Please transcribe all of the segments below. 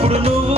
पूर्ण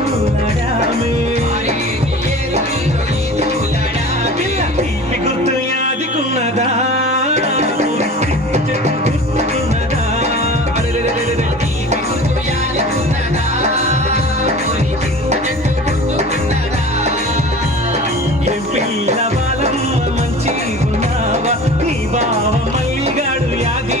ಯಾವ ಮಲ್ಲಿಗಾಡು ಯಾದಿ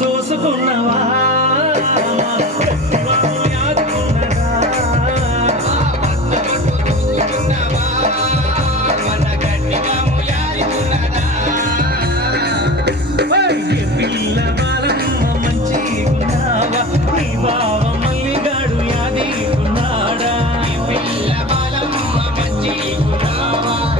చూసుకున్నవా?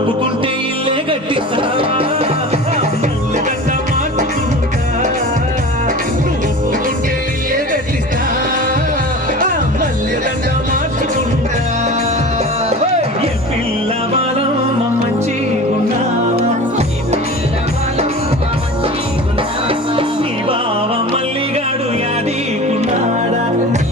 ఒప్పుకుంటే ఇల్లే గట్టి సరవా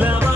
love.